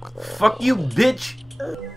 Fuck you, bitch!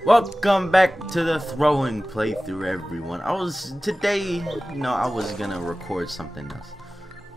Welcome back to the throwing playthrough, everyone. I was, today, you know, I was gonna record something else.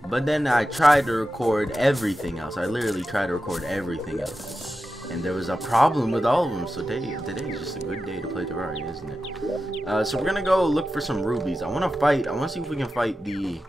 But then I tried to record everything else. I literally tried to record everything else. And there was a problem with all of them, so today, today is just a good day to play Terraria, isn't it? Uh, so we're gonna go look for some rubies. I wanna fight, I wanna see if we can fight the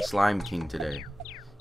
Slime King today.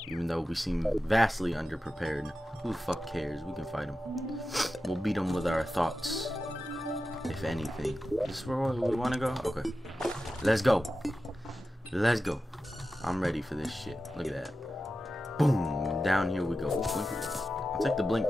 Even though we seem vastly underprepared. Who the fuck cares? We can fight him. We'll beat him with our thoughts. If anything. This is where we want to go? Okay. Let's go. Let's go. I'm ready for this shit. Look at that. Boom. Down here we go. I'll take the blink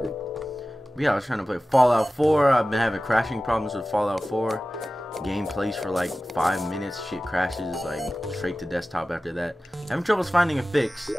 yeah, I was trying to play Fallout 4. I've been having crashing problems with Fallout 4. Game plays for like five minutes. Shit crashes like straight to desktop after that. Having troubles finding a fix.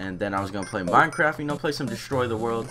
And then I was gonna play Minecraft, you know, play some Destroy the World.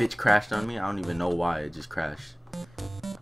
Bitch crashed on me. I don't even know why it just crashed.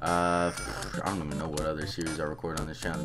Uh, I don't even know what other series I record on this channel.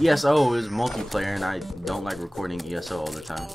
ESO is multiplayer, and I don't like recording ESO all the time.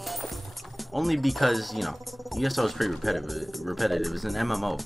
Only because you know ESO is pretty repetitive. Repetitive. It's an MMO.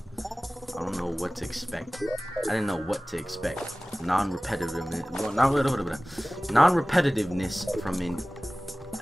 I don't know what to expect. I didn't know what to expect. Non-repetitiveness. Non-repetitiveness from an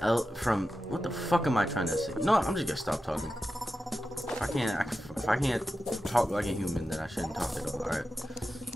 L from what the fuck am I trying to say? No, I'm just gonna stop talking. If I can't, I, if I can't talk like a human, then I shouldn't talk at all. All right,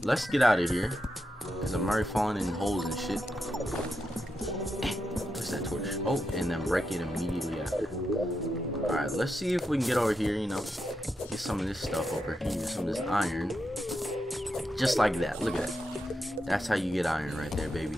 let's get out of here, cause I'm already falling in holes and shit. Eh, What's that torch? Oh, and then break it immediately after. All right, let's see if we can get over here. You know, get some of this stuff over here, some of this iron. Just like that. Look at that. That's how you get iron right there, baby.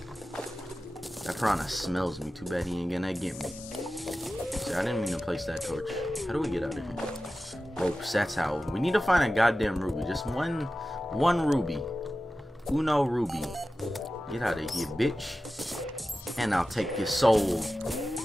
That piranha smells me. Too bad he ain't gonna get me. See, I didn't mean to place that torch. How do we get out of here? Ropes, that's how. We need to find a goddamn ruby. Just one, one ruby. Uno ruby. Get out of here, bitch. And I'll take your soul.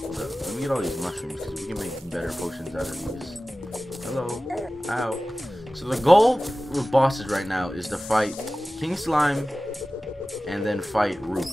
Look, let me get all these mushrooms because we can make better potions out of these. Hello. Ow. So the goal with bosses right now is to fight King Slime and then fight Rook.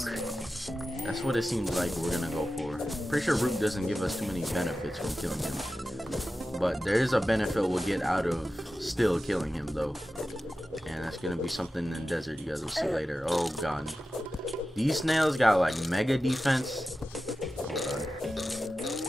That's what it seems like we're gonna go for. Pretty sure Rook doesn't give us too many benefits from killing him. But there is a benefit we'll get out of still killing him though. And that's gonna be something in desert you guys will see later. Oh god. These snails got like mega defense.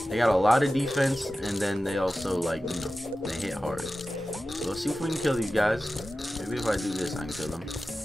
They got a lot of defense and then they also like, you know, they hit hard. So let's see if we can kill these guys. Maybe if I do this I can kill them.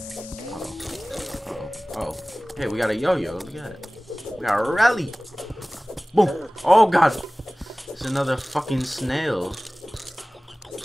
Oh. Okay, we got a yo-yo. Look at it. We got a rally. Boom. Oh, God. It's another fucking snail.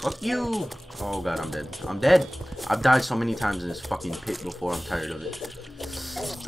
Fuck you. Oh, God, I'm dead. I'm dead. I've died so many times in this fucking pit before. I'm tired of it.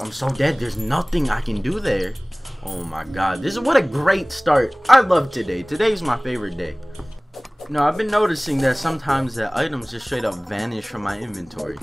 I'm so dead. There's nothing I can do there. Oh, my God. This is what a great start. I love today. Today's my favorite day. No, I've been noticing that sometimes the items just straight up vanish from my inventory.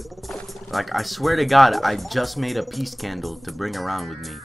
Like, I swear to God, I just made a peace candle to bring around with me.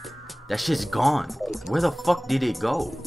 That shit's gone. Where the fuck did it go?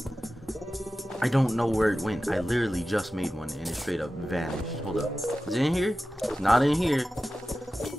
I don't know where it went. I literally just made one and it straight up vanished. Hold up. Is it in here? It's not in here.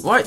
What?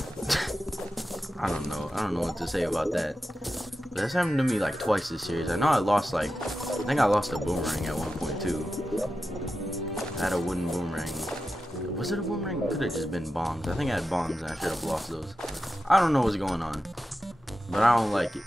I don't know. I don't know what to say about that. But that's happened to me like twice this series. I know I lost like, I think I lost a boomerang at one point too. I had a wooden boomerang. Was it a boomerang? Could have just been bombs. I think I had bombs and I should have lost those. I don't know what's going on. But I don't like it.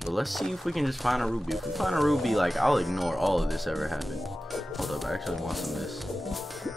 But let's see if we can just find a ruby. If we find a ruby, like, I'll ignore all of this ever happened. Hold up, I actually want some of this.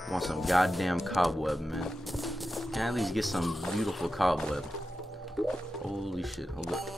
I want some goddamn cobweb, man. Can I at least get some beautiful cobweb? Holy shit, hold up.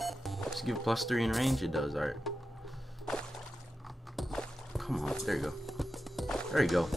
Just give plus three in range? It does, alright. Come on, there you go. There you go.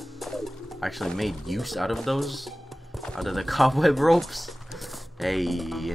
Actually made use out of those. Out of the cobweb ropes. Hey.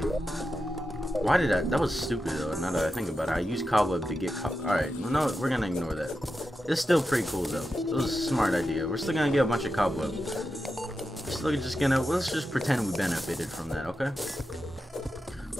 Why did I? That was stupid though, now that I think about it. I used cobweb to get cob Alright, no, we're gonna ignore that. It's still pretty cool though. It was a smart idea. We're still gonna get a bunch of cobweb. We're still just gonna, let's just pretend we benefited from that, okay?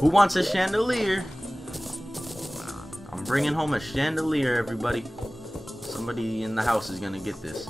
Who wants a chandelier? I'm bringing home a chandelier, everybody. Somebody in the house is gonna get this.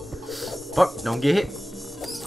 Fuck, don't get hit.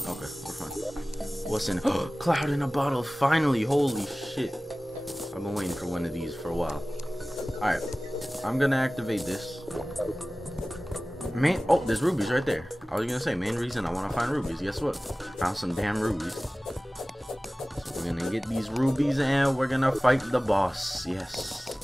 Okay, we're fine. What's in Cloud in a bottle, finally, holy shit. I've been waiting for one of these for a while. Alright, I'm gonna activate this. Main oh, there's rubies right there. I was gonna say main reason I want to find rubies. Guess what? Found some damn rubies. So we're gonna get these rubies and we're gonna fight the boss. Yes.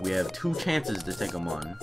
We have two chances to take him on.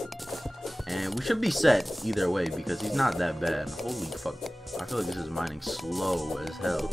And we should be set either way because he's not that bad. Holy fuck. I feel like this is mining slow as hell.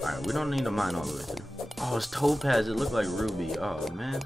Alright, we don't need to mine all the way through. Oh, it's topaz. It looked like ruby. Oh, man.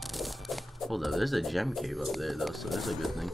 Hold up. There's a gem cave up there, though, so that's a good thing.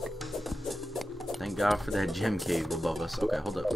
Thank God for that gem cave above us. Okay, hold up.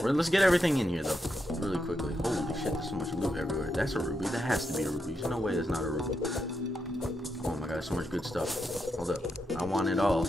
Let's get everything in here, though, really quickly. Holy shit, there's so much loot everywhere. That's a ruby. That has to be a ruby. There's no way that's not a ruby. Oh my god, so much good stuff. Hold up. I want it all.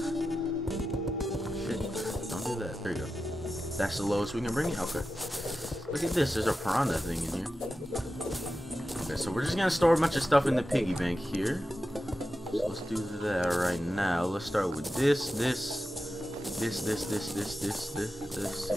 That's the lowest we can bring it? Okay. Look at this. There's a piranha thing in here. Okay, so we're just gonna store a bunch of stuff in the piggy bank here. So let's do that right now. Let's start with this, this, this, this, this, this, this, this, this.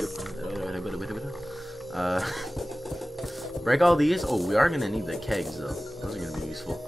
Uh, break all these. Oh, we are gonna need the kegs though. Those are gonna be useful.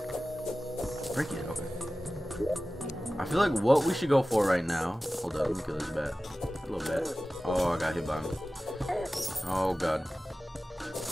Break it. Okay. I feel like what we should go for right now. Hold up. Let me kill this bat. Little bat. Oh, I got hit by him. Oh god.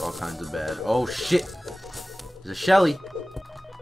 All kinds of bad. Oh shit. There's a Shelly.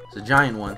It's a giant one.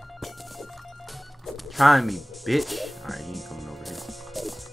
Trying me, bitch. Alright, he ain't coming over here.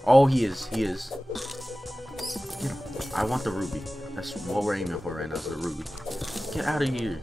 Oh, he is. He is. Get him. I want the ruby. That's what we're aiming for right now, is the ruby. Get out of here.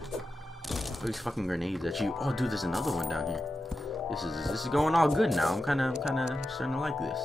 These fucking grenades at you. Oh, dude, there's another one down here. This is this is going all good now. I'm kind of kind of starting to like this.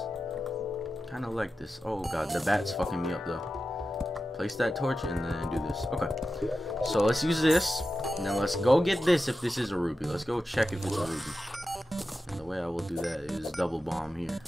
Kind of like this. Oh god, the bat's fucking me up though. Place that torch and then do this. Okay. So let's use this. Now let's go get this if this is a ruby. Let's go check if it's a ruby. And the way I will do that is double bomb here.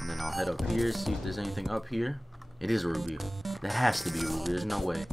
And then I'll head up here, see if there's anything up here. It is a ruby. That has to be a ruby. There's no way.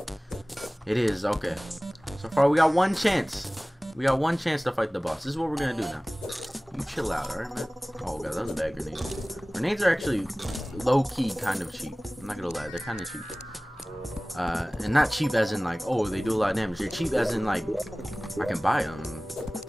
It is. Okay. So far, we got one chance. We got one chance to fight the boss. This is what we're going to do now. You chill out, alright, man? Oh, God, that was a bad grenade. Grenades are actually low-key kind of cheap. I'm not to lie. They're kind of cheap. Uh, and not cheap as in, like, oh, they do a lot of damage. They're cheap as in, like, I can buy them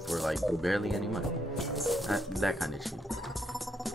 for, like, barely any money. That, that kind of cheap.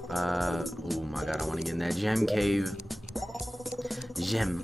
Uh, oh, my God. I want to get in that gem cave. Gem.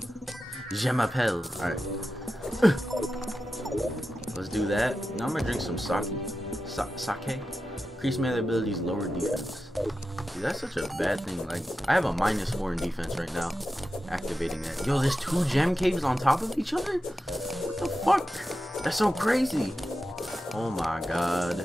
Gem appel. Alright. Let's do that. Now I'm gonna drink some sake. Sa sake? Increase melee abilities, lower defense. Dude, that's such a bad thing. Like, I have a minus four in defense right now. Activating that. Yo, there's two gem caves on top of each other? What the fuck? That's so crazy. Oh my god.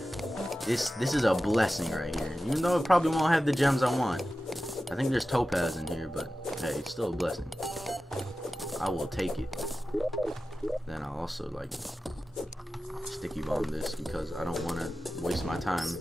This this is a blessing right here. Even though it probably won't have the gems I want. I think there's topaz in here, but hey, it's still a blessing. I will take it. Then I'll also like sticky bomb this because I don't want to waste my time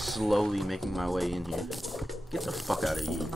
slowly making my way in here. Get the fuck out of here.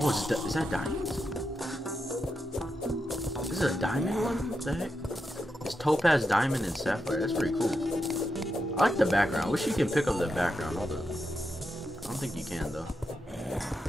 Oh, is, that, is that diamonds? This is a diamond one? What the heck? It's topaz, diamond, and sapphire. That's pretty cool. I like the background. I wish you can pick up the background. Hold up. I don't think you can, though.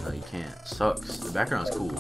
No, you can't. Sucks. The background's cool.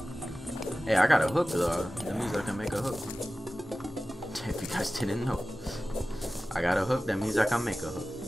Hey, I got a hook, though. That means I can make a hook. If you guys didn't know. I got a hook, that means I can make a hook.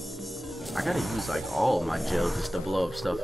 I gotta use, like, all my gel just to blow up stuff.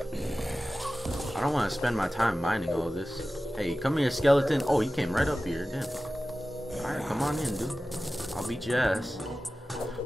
I don't want to spend my time mining all this. Hey, come here, skeleton. Oh, he came right up here. Damn. Alright, come on in, dude. I'll beat your ass.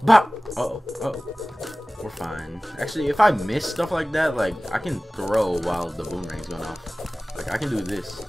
Bop! Uh-oh. Uh oh We're fine. Actually, if I miss stuff like that, like, I can throw while the boomerang's going off. Like, I can do this.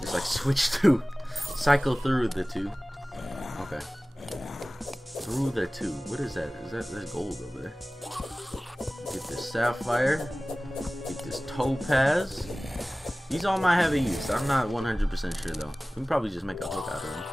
Just, like, switch to... Cycle through the two. Okay. Through the two. What is that? Is that there's gold over there? Get this sapphire. Get this topaz. These all might have a use. I'm not 100% sure though. We can probably just make a hook out of them.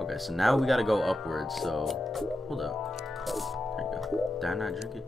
Okay, so now we gotta go upwards. So hold up. There you go. Did I not drink it?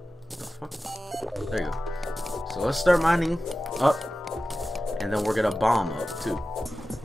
What the fuck? There you go. So let's start mining up, and then we're gonna bomb up too.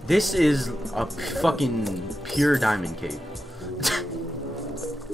This is a fucking pure diamond cave.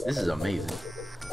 This is amazing.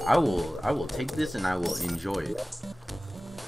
I will I will take this and I will enjoy it.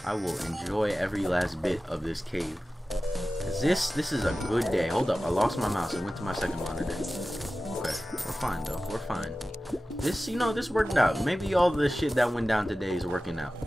I will enjoy every last bit of this cave. Cause this this is a good day. Hold up, I lost my mouse and went to my second monitor. Okay, we're fine though. We're fine. This you know this worked out. Maybe all the shit that went down today is working out.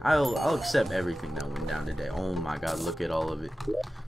I'll I'll accept everything that went down today. Oh my god, look at all of it.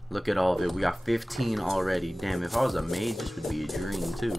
Look at all of it. We got 15 already. Damn, if I was a mage, this would be a dream too.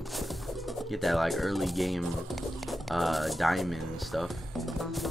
Get that like early game uh, diamond and stuff.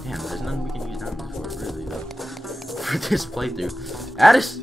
Damn, there's nothing we can use diamonds for really though. For this playthrough. Addis!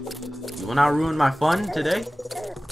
You will not ruin my fun today?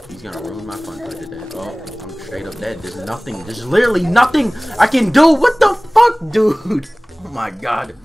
He's gonna ruin my fun for today. Oh, I'm straight up dead. There's nothing. There's literally nothing I can do. What the fuck, dude? Oh my god.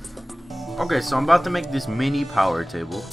Okay, so I'm about to make this mini power table.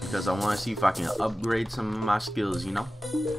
Because I want to see if I can upgrade some of my skills, you know?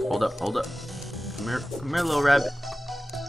Hold up, hold up. Come here, come here, little rabbit.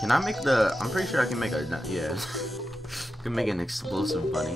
Can I make the... I'm pretty sure I can make a... Yeah. Can make an explosive bunny.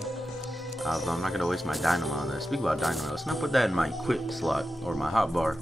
Uh, but I'm not going to waste my dynamite on that. Speak about dynamite. Let's not put that in my equip slot. Or my hotbar.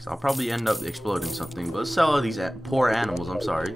So I'll probably end up exploding something. But sell all these poor animals. I'm sorry.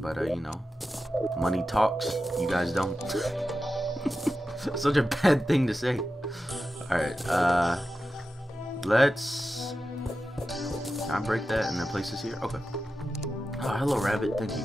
But, uh, you know. Money talks. You guys don't. Such a bad thing to say. Alright, uh... Let's... Can I break that and then place this here? Okay. Oh, hello, rabbit. Thank you.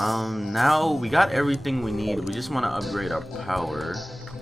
Um, now we got everything we need. We just want to upgrade our power.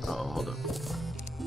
Oh, hold up.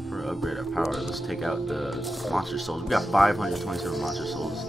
For upgrade our power, let's take out the monster souls. We got 527 monster souls.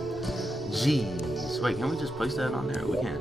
Jeez. Wait, can we just place that on there? We can.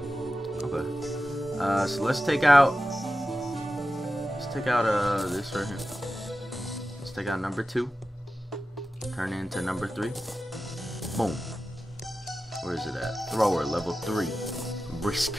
Okay. Uh, so let's take out Let's take out uh this right here. Let's take out number two. Turn into number three. Boom. Where is it at? Thrower, level three. Brisk.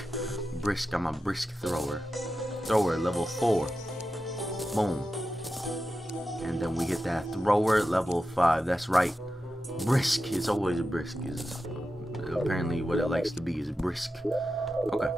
Brisk, I'm a brisk thrower. Thrower, level four. Boom. And then we get that thrower, level five. That's right. Brisk. It's always a brisk. Is apparently what it likes to be is brisk. Okay.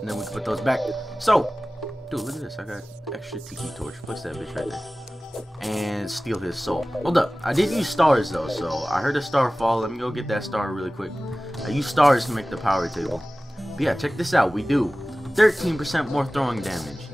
And then we can put those back. So, Dude, look at this. I got extra tiki torch. Place that bitch right there. And steal his soul. Hold up. I did use stars, though, so I heard a star fall. Let me go get that star really quick. I use stars to make the power table. But yeah, check this out. We do 13% more throwing damage.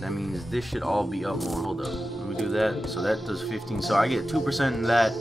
That means this should all be up more. Hold up. Let me do that. So that does 15. So I get 2% in that.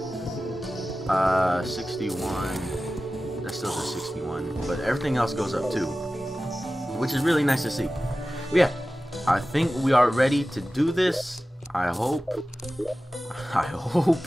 Uh, 61. That still does 61. But everything else goes up too. Which is really nice to see. But yeah, I think we are ready to do this. I hope. I hope.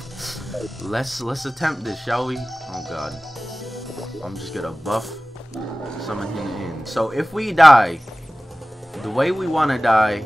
Let's let's attempt this, shall we? Oh god. I'm just gonna buff summon him in. So if we die, the way we wanna die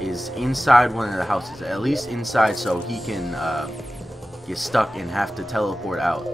is inside one of the houses. At least inside so he can uh, get stuck and have to teleport out.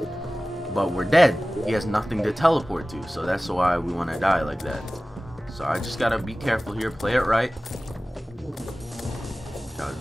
But we're dead. He has nothing to teleport to, so that's why we wanna die like that. So I just gotta be careful here, play it right.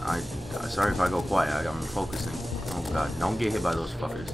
I, sorry if I go quiet, I, I'm focusing. Oh god, don't get hit by those fuckers.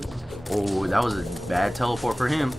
Oh, that was a bad teleport for him.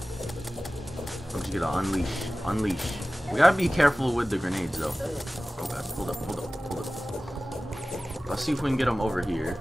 I'm just gonna unleash, unleash. We gotta be careful with the grenades though. Oh god, hold up, hold up, hold up. Let's see if we can get them over here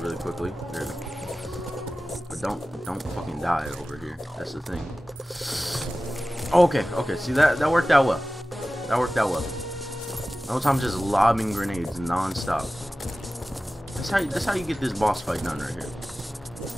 really quickly. There we go. But don't, don't fucking die over here. That's the thing. Okay, okay, see that, that worked out well. That worked out well. The whole time just lobbing grenades non-stop. That's how, you, that's how you get this boss fight done right here.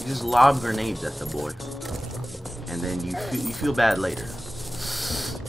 You just lob grenades at the boy. And then you, feel, you feel bad later.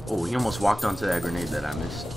Oh, he almost walked onto that grenade that I missed.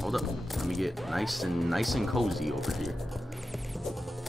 Hold up. Let me get nice and nice and cozy over here.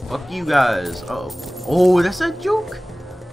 Fuck you guys. Uh oh. Oh, that's a juke.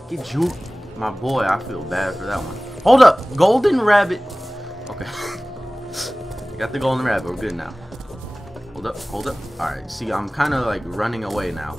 Get juke. My boy, I feel bad for that one. Hold up. Golden rabbit. Okay. Got the golden rabbit. We're good now. Hold up, hold up. Alright, see, I'm kind of like running away now.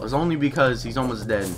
It's only because he's almost dead.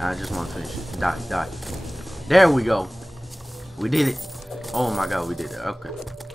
I just want to finish it. Die, die. There we go. We did it. Oh my god, we did it. Okay.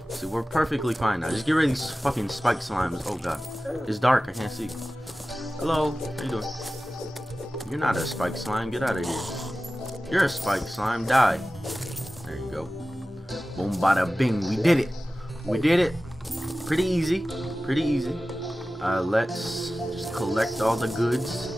See, we're perfectly fine now. Just get rid of these fucking spike slimes. Oh god. It's dark. I can't see. Hello. How you doing? You're not a spike slime. Get out of here. You're a spike slime. Die. There you go. Boom, bada, bing. We did it. We did it. Pretty easy. Pretty easy. Uh, let's just collect all the goods.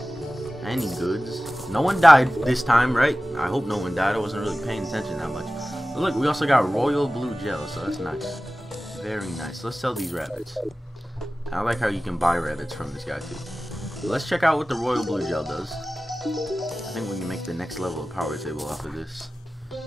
Any goods. No one died this time, right? I hope no one died. I wasn't really paying attention that much. But look, we also got royal blue gel, so that's nice. Very nice. Let's sell these rabbits. I like how you can buy rabbits from this guy, too. Let's check out what the royal blue gel does. I think we can make the next level of power table off of this.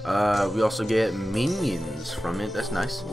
Uh, we also get minions from it. That's nice.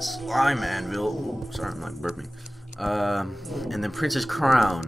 Slime Anvil. Ooh, sorry, I'm like burping. Um, and then Princess Crown,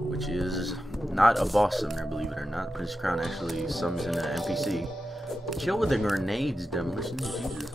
which is not a boss summoner, believe it or not. Princess Crown actually summons in an NPC. Chill with the grenades, Demolition. Jesus.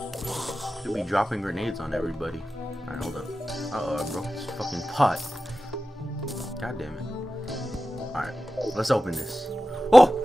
Could be dropping grenades on everybody. Alright, hold up. Uh oh, bro. It's fucking pot. God damn it. Alright, let's open this. Oh!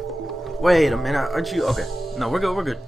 Wait a minute. Aren't you? Okay. No, we're good. We're good.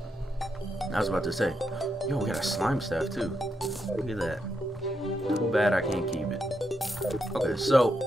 I was about to say. Yo, we got a slime staff too. Look at that. Too bad I can't keep it. Okay, so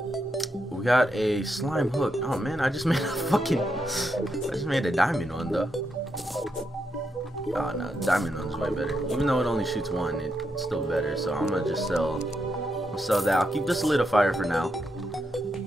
we got a slime hook. Oh man, I just made a fucking I just made a diamond one though. Oh no, diamond one's way better. Even though it only shoots one, it's still better. So I'm gonna just sell sell that. I'll keep the solidifier for now.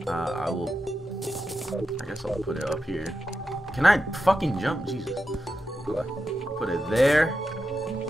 Uh, I will I guess I'll put it up here. Can I fucking jump? Jesus. Put it there.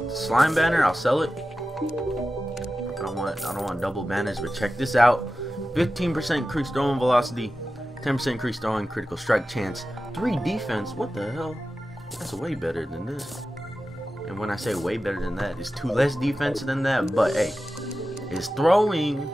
Slime banner, I'll sell it. I don't want I don't want double banners, but check this out. 15% increased throwing velocity, 10% increased throwing critical strike chance, 3 defense. What the hell? That's way better than this. And when I say way better than that, it's 2 less defense than that, but hey, it's throwing.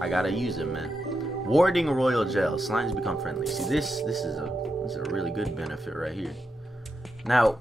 I gotta use it, man. Warding royal gel. Slimes become friendly. See this this is a this is a really good benefit right here. Now,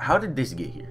how did this get here?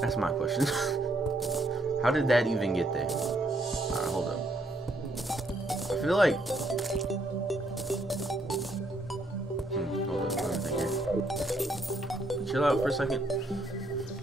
That's my question. how did that even get there? Alright, hold up. I feel like hmm, hold up, let me think here. Chill out for a second.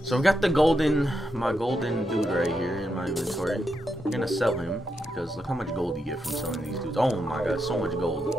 So we got the golden, my golden dude right here in my inventory. We're gonna sell him because look how much gold you get from selling these dudes. Oh my god, so much gold.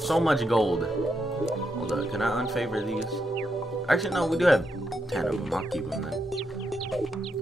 So much gold. Hold up, can I unfavor these? Actually, no, we do have 10 of them. I'll keep them.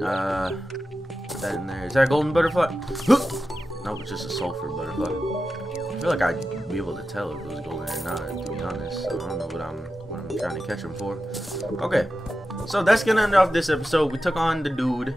Uh, put that in there. Is that a golden butterfly? nope, it's just a sulfur butterfly. I feel like I'd be able to tell if it was golden or not, to be honest. I don't know what I'm, what I'm trying to catch them for. Okay, so that's gonna end off this episode. We took on the dude.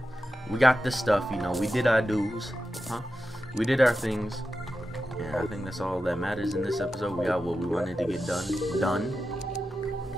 We got the stuff, you know. We did our dues, huh? We did our things. And I think that's all that matters in this episode. We got what we wanted to get done. Done.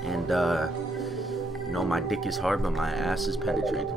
And, uh, know, my dick is hard, but my ass is penetrated.